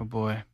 Oh boy.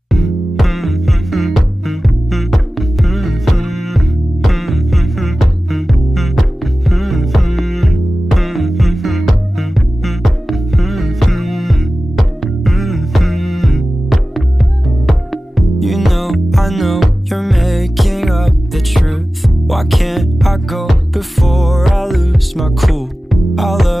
You know, I know you're making up the truth. Why can't I go before I lose my cool? I love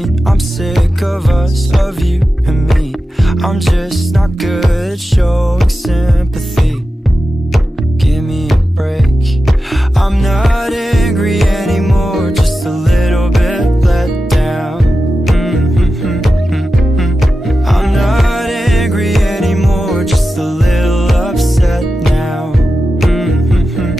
mean I'm sick of us, of you and me. I'm just not good at showing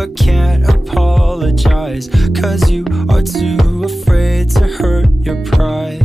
but can't apologize. Cause you are too afraid to hurt your pride.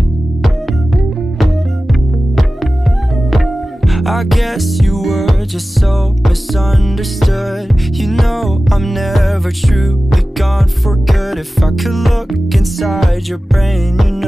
I guess you were just so misunderstood. You know, I'm never truly gone for good. If I could look inside your brain, you know.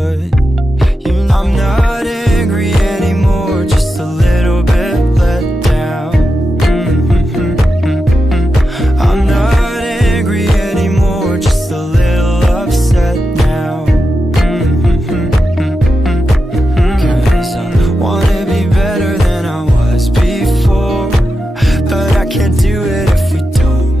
if we do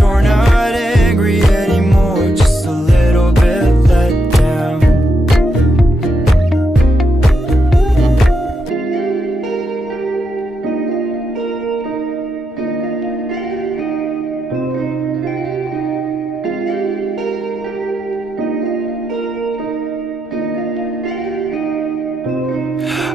We're not angry anymore. Just a little bit let down.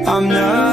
I'm not